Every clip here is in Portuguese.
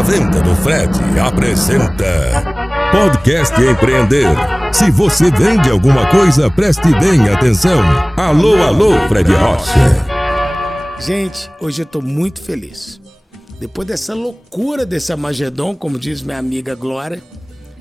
A Venda do Fred apresenta Podcast Empreender. Se você vende alguma coisa, preste bem atenção. Alô, alô, Fred Rocha. Gente, hoje eu tô muito feliz. Depois dessa loucura desse Amagedon, como diz minha amiga Glória,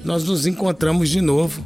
nós nos encontramos de novo.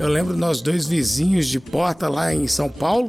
Eu lembro nós dois vizinhos de porta lá em São Paulo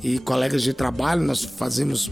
e colegas de trabalho, nós fazemos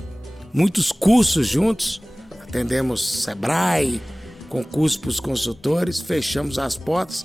muitos cursos juntos, atendemos Sebrae, concursos para os consultores, fechamos as portas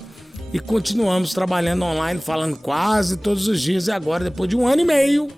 e continuamos trabalhando online, falando quase todos os dias. E agora, depois de um ano e meio.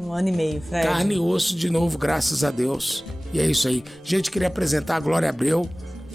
Um ano e meio, Fred. Carne e osso de novo, graças a Deus. E é isso aí. Gente, queria apresentar a Glória Abreu,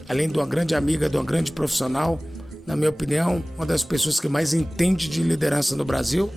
além de uma grande amiga, de uma grande profissional. Na minha opinião, uma das pessoas que mais entende de liderança no Brasil.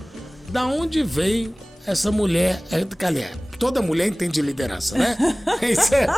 Da onde veio essa mulher? É, Calhar, toda mulher entende de liderança, né? Isso é.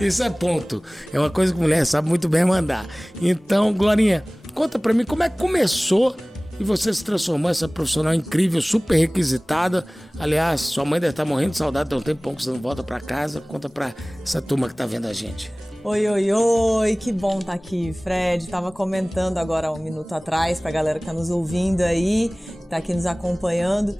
Isso é ponto. É uma coisa que mulher sabe muito bem mandar. Então, Glorinha, conta pra mim como é que começou e você se transformou essa profissional incrível, super requisitada. Aliás, sua mãe deve estar morrendo de saudade, tem um tempo que você não volta para casa. Conta pra essa turma que tá vendo a gente. Oi, oi, oi, que bom estar tá aqui, Fred. Tava comentando agora um minuto atrás pra galera que tá nos ouvindo aí, tá aqui nos acompanhando,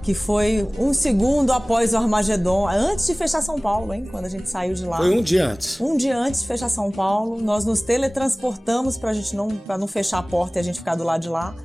que foi um segundo após o Armagedon, antes de fechar São Paulo, hein? Quando a gente saiu de lá. Foi um dia antes. Um dia antes de fechar São Paulo, nós nos teletransportamos pra gente não, pra não fechar a porta e a gente ficar do lado de lá.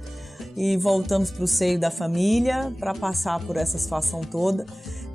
E voltamos pro seio da família para passar por essa situação toda.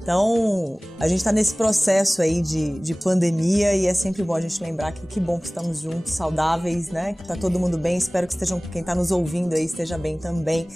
Então, a gente está nesse processo aí de, de pandemia e é sempre bom a gente lembrar que que bom que estamos juntos, saudáveis, né? Que tá todo mundo bem. Espero que estejam, quem está nos ouvindo aí esteja bem também.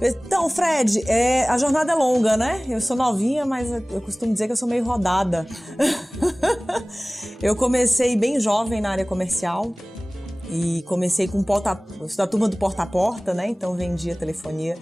Então, Fred, é, a jornada é longa, né? Eu sou novinha, mas eu costumo dizer que eu sou meio rodada. eu comecei bem jovem na área comercial e comecei com porta, da turma do porta a porta, né? Então vendia telefonia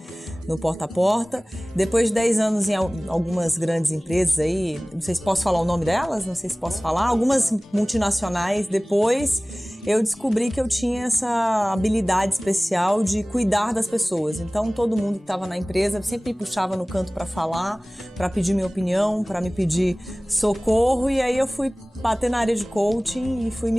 no porta a porta. Depois de 10 anos em algumas grandes empresas aí, não sei se posso falar o nome delas, não sei se posso falar, algumas multinacionais. Depois eu descobri que eu tinha essa habilidade especial de cuidar das pessoas. Então todo mundo que estava na empresa sempre me puxava no canto para falar, para pedir minha opinião, para me pedir socorro e aí eu fui bater na área de coaching e fui me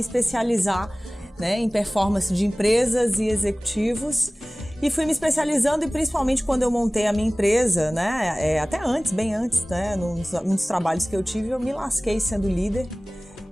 especializar né, em performance de empresas e executivos. E fui me especializando e principalmente quando eu montei a minha empresa, né, é, até antes, bem antes, né, nos, nos trabalhos que eu tive, eu me lasquei sendo líder.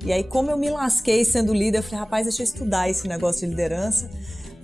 E aí, como eu me lasquei sendo líder, eu falei, rapaz, deixa eu estudar esse negócio de liderança,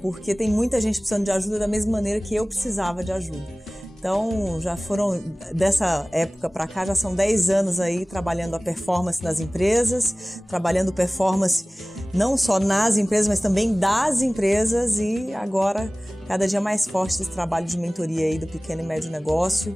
porque tem muita gente precisando de ajuda da mesma maneira que eu precisava de ajuda. Então, já foram dessa época para cá, já são 10 anos aí trabalhando a performance nas empresas, trabalhando performance não só nas empresas, mas também das empresas e agora cada dia mais forte esse trabalho de mentoria aí do pequeno e médio negócio.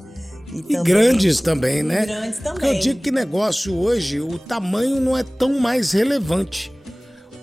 E, e também, grandes também, né? E grandes também. Porque eu digo que negócio hoje, o tamanho não é tão mais relevante.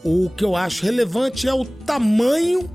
O que eu acho relevante é o tamanho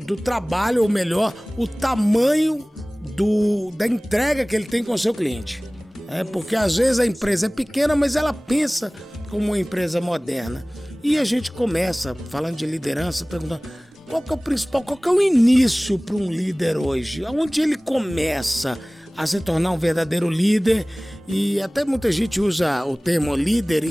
do trabalho, ou melhor, o tamanho do, da entrega que ele tem com o seu cliente. É, porque às vezes a empresa é pequena, mas ela pensa como uma empresa moderna. E a gente começa, falando de liderança, perguntando qual que é o principal, qual que é o início para um líder hoje? Onde ele começa a se tornar um verdadeiro líder? E até muita gente usa o termo líder e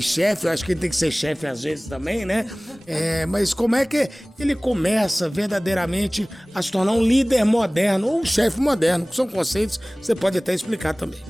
chefe, eu acho que ele tem que ser chefe às vezes também, né? É, mas como é que ele começa verdadeiramente a se tornar um líder moderno ou um chefe moderno? Que são conceitos que você pode até explicar também.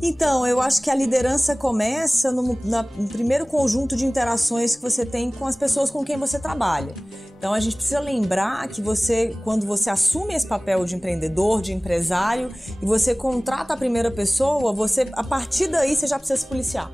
Então, eu acho que a liderança começa no, na, no, primeiro conjunto de interações que você tem com as pessoas com quem você trabalha. Então, a gente precisa lembrar que você, quando você assume esse papel de empreendedor, de empresário, e você contrata a primeira pessoa, você, a partir daí, você já precisa se policiar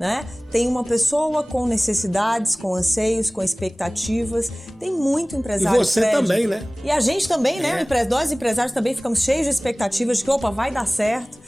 né? Tem uma pessoa com necessidades, com anseios, com expectativas. Tem muito empresário. E você também, né? E a gente também, né? É. Nós empresários também ficamos cheios de expectativas de que, opa, vai dar certo.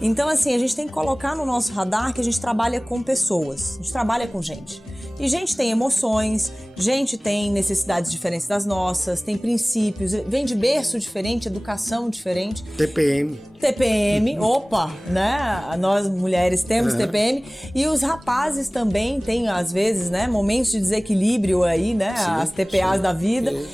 Então, assim, a gente tem que colocar no nosso radar que a gente trabalha com pessoas, a gente trabalha com gente. E gente tem emoções, gente tem necessidades diferentes das nossas, tem princípios, vem de berço diferente, educação diferente. TPM. TPM, opa, né? Nós mulheres temos uhum. TPM e os rapazes também têm às vezes, né, momentos de desequilíbrio aí, né, sim, as TPAs sim, da vida. Sim.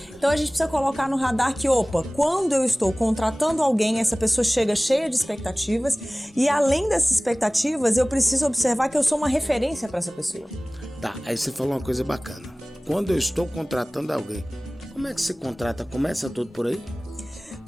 Então a gente precisa colocar no radar que, opa, quando eu estou contratando alguém, essa pessoa chega cheia de expectativas e além dessas expectativas, eu preciso observar que eu sou uma referência para essa pessoa. Tá, aí você falou uma coisa bacana. Quando eu estou contratando alguém, como é que você contrata? Começa tudo por aí?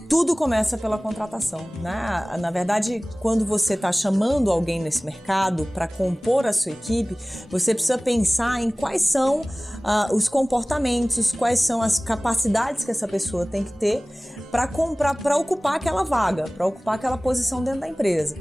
tudo começa pela contratação, né? Na verdade, quando você está chamando alguém nesse mercado para compor a sua equipe, você precisa pensar em quais são uh, os comportamentos, quais são as capacidades que essa pessoa tem que ter para comprar, para ocupar aquela vaga, para ocupar aquela posição dentro da empresa.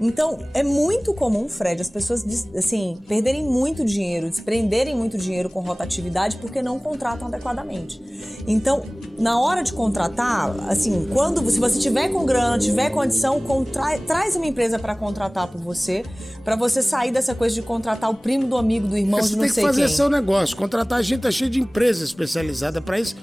Então, é muito comum, Fred, as pessoas assim, perderem muito dinheiro, desprenderem muito dinheiro com rotatividade porque não contratam adequadamente. Então, na hora de contratar, assim, quando se você tiver com grana, tiver condição, contra, traz uma empresa para contratar por você, para você sair dessa coisa de contratar o primo do amigo, do irmão, de não sei quem. Você tem que fazer quem. seu negócio, contratar a gente tá cheio de empresa especializada para isso.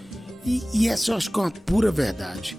E, e essa eu acho que é uma pura verdade.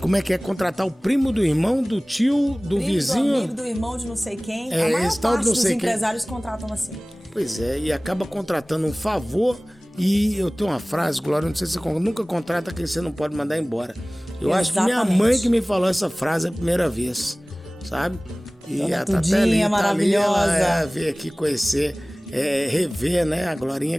Como é que é contratar o primo do irmão, do tio, do primo vizinho? Do amigo, do irmão de não sei quem. É, a maior parte dos empresários quem. contratam assim. Pois é, e acaba contratando um favor. E eu tenho uma frase, Glória, não sei se você nunca contrata quem você não pode mandar embora. Eu Exatamente. acho que minha mãe que me falou essa frase a primeira vez, sabe? E Dona a Tudinha, maravilhosa. Tá ali, ela é, veio aqui conhecer, é, rever, né, a Glorinha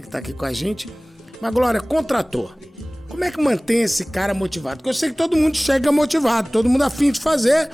que tá aqui com a gente. Mas, Glória, contratou. Como é que mantém esse cara motivado? Porque eu sei que todo mundo chega motivado, todo mundo afim de fazer.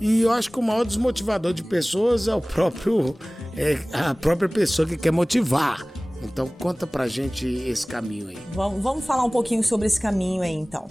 E eu acho que o maior desmotivador de pessoas é o próprio é a própria pessoa que quer motivar. Então conta pra gente esse caminho aí. Vamos, vamos falar um pouquinho sobre esse caminho aí então.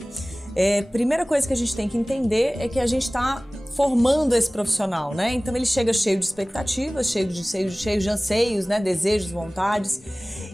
É, primeira coisa que a gente tem que entender é que a gente está formando esse profissional, né? Então ele chega cheio de expectativas, cheio de, cheio, cheio de anseios, né? desejos, vontades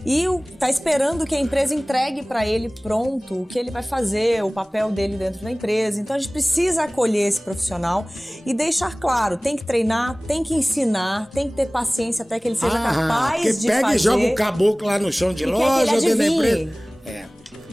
e está esperando que a empresa entregue para ele pronto o que ele vai fazer, o papel dele dentro da empresa. Então a gente precisa acolher esse profissional e deixar claro: tem que treinar, tem que ensinar, tem que ter paciência até que ele seja ah, capaz de pega fazer. e joga o caboclo lá no chão de loja, dentro da empresa. É,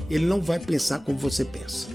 ele não vai pensar como você pensa,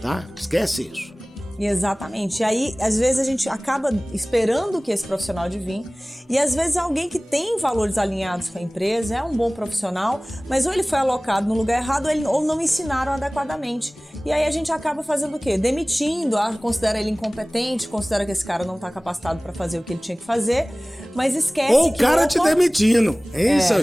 tá? Esquece isso. Exatamente. E aí, às vezes, a gente acaba esperando que esse profissional adivinhe. E às vezes é alguém que tem valores alinhados com a empresa, é um bom profissional, mas ou ele foi alocado no lugar errado ou, não ensinaram adequadamente. E aí a gente acaba fazendo o quê? Demitindo, ah, considera ele incompetente, considera que esse cara não está capacitado para fazer o que ele tinha que fazer, mas esquece ou o cara te demitindo, hein, é, seu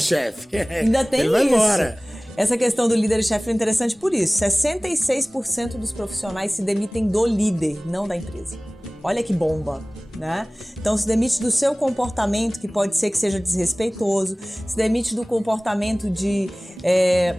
chefe? Ainda tem ele vai isso. Embora. Essa questão do líder e chefe é interessante por isso. 66% dos profissionais se demitem do líder, não da empresa. Olha que bomba, né? Então se demite do seu comportamento, que pode ser que seja desrespeitoso, se demite do comportamento de é,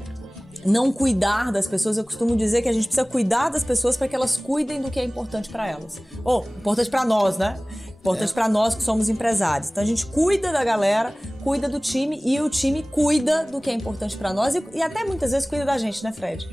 não cuidar das pessoas. Eu costumo dizer que a gente precisa cuidar das pessoas para que elas cuidem do que é importante para elas. Ou importante para nós, né? Importante é. para nós que somos empresários. Então a gente cuida da galera, cuida do time e o time cuida do que é importante para nós e, e, até muitas vezes cuida da gente, né, Fred?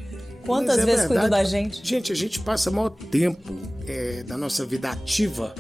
Quantas é vezes cuida da gente? Gente, a gente passa maior tempo é, da nossa vida ativa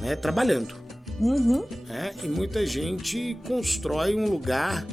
né, trabalhando. Uhum. Né? E muita gente constrói um lugar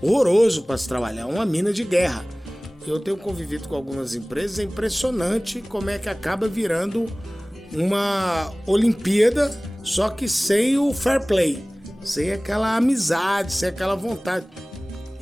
horroroso para se trabalhar, uma mina de guerra. Eu tenho convivido com algumas empresas, é impressionante como é que acaba virando uma Olimpíada, só que sem o fair play, sem aquela amizade, sem aquela vontade.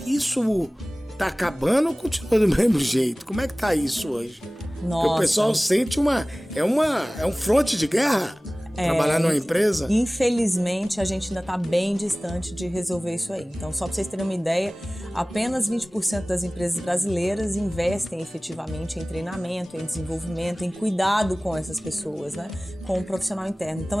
Isso tá acabando ou continua do mesmo jeito? Como é que tá isso hoje? Nossa. Porque o pessoal sente uma é uma é um fronte de guerra. É, trabalhar numa empresa? Infelizmente, a gente ainda está bem distante de resolver isso aí. Então, só para vocês terem uma ideia, apenas 20% das empresas brasileiras investem efetivamente em treinamento, em desenvolvimento, em cuidado com essas pessoas, né? Com o profissional interno. Então,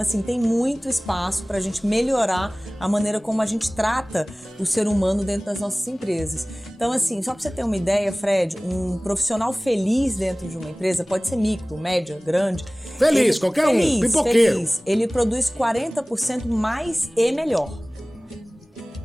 assim, tem muito espaço para a gente melhorar a maneira como a gente trata o ser humano dentro das nossas empresas. Então, assim, só para você ter uma ideia, Fred, um profissional feliz dentro de uma empresa pode ser micro, média, grande. Feliz, ele, qualquer feliz, um, pipoqueiro. Feliz ele produz 40% mais e melhor.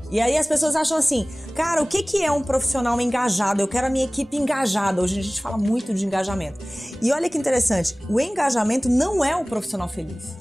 E aí as pessoas acham assim, cara, o que, que é um profissional engajado? Eu quero a minha equipe engajada. Hoje a gente fala muito de engajamento. E olha que interessante, o engajamento não é um profissional feliz.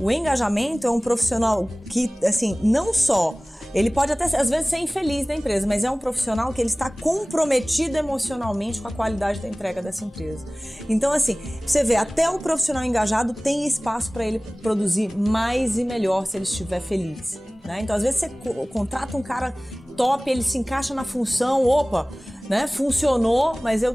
O engajamento é um profissional que, assim, não só ele pode até, às vezes, ser infeliz da empresa, mas é um profissional que ele está comprometido emocionalmente com a qualidade da entrega dessa empresa. Então, assim, você vê, até o profissional engajado tem espaço para ele produzir mais e melhor se ele estiver feliz. Né? Então, às vezes, você contrata um cara top, ele se encaixa na função, opa, né? Funcionou, mas eu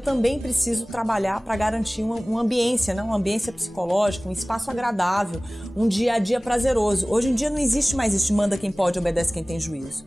também preciso trabalhar para garantir uma, uma ambiência, né? uma ambiência psicológica, um espaço agradável, um dia a dia prazeroso. Hoje em dia não existe mais isso, manda quem pode, obedece quem tem juízo.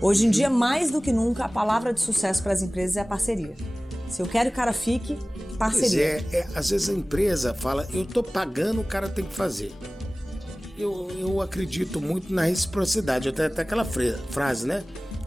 Hoje em dia, mais do que nunca, a palavra de sucesso para as empresas é a parceria. Se eu quero que o cara fique, parceria. É, é, às vezes a empresa fala, eu tô pagando, o cara tem que fazer. Eu, eu acredito muito na reciprocidade. Até, até aquela frase, né?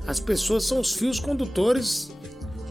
As pessoas são os fios condutores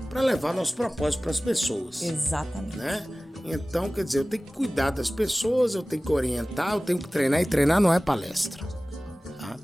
para levar nosso propósito para as pessoas. Exatamente. Né? Então, quer dizer, eu tenho que cuidar das pessoas, eu tenho que orientar, eu tenho que treinar e treinar não é palestra. Tá?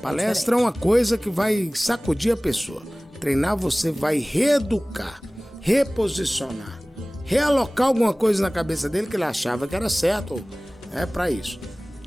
Palestra é, é uma coisa que vai sacudir a pessoa. Treinar você vai reeducar, reposicionar, realocar alguma coisa na cabeça dele que ele achava que era certo. É para isso.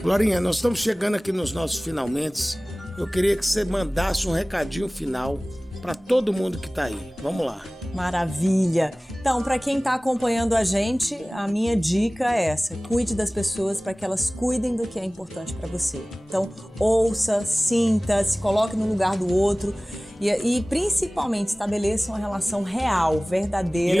Glorinha, nós estamos chegando aqui nos nossos finalmente. Eu queria que você mandasse um recadinho final para todo mundo que está aí. Vamos lá. Maravilha! Então, para quem está acompanhando a gente, a minha dica é essa: cuide das pessoas para que elas cuidem do que é importante para você. Então, ouça, sinta, se coloque no lugar do outro e, e principalmente estabeleça uma relação real, verdadeira,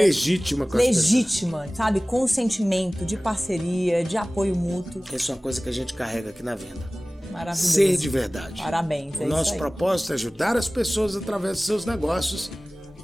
legítima, com legítima, sabe, com sentimento de parceria, de apoio mútuo. Essa é uma coisa que a gente carrega aqui na venda. Maravilhoso. Ser de verdade. Parabéns. É o nosso propósito é ajudar as pessoas através dos seus negócios.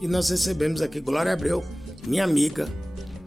E nós recebemos aqui Glória Abreu, minha amiga,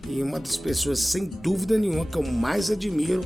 e uma das pessoas, sem dúvida nenhuma, que eu mais admiro,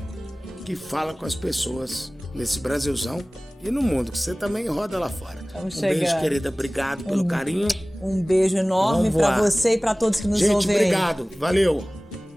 que fala com as pessoas nesse Brasilzão e no mundo, que você também roda lá fora. Vamos um chegar. beijo, querida. Obrigado pelo um, carinho. Um beijo enorme para você e para todos que nos Gente, ouvem. obrigado. Valeu.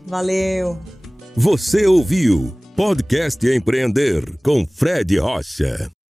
Valeu. Você ouviu Podcast Empreender com Fred Rocha.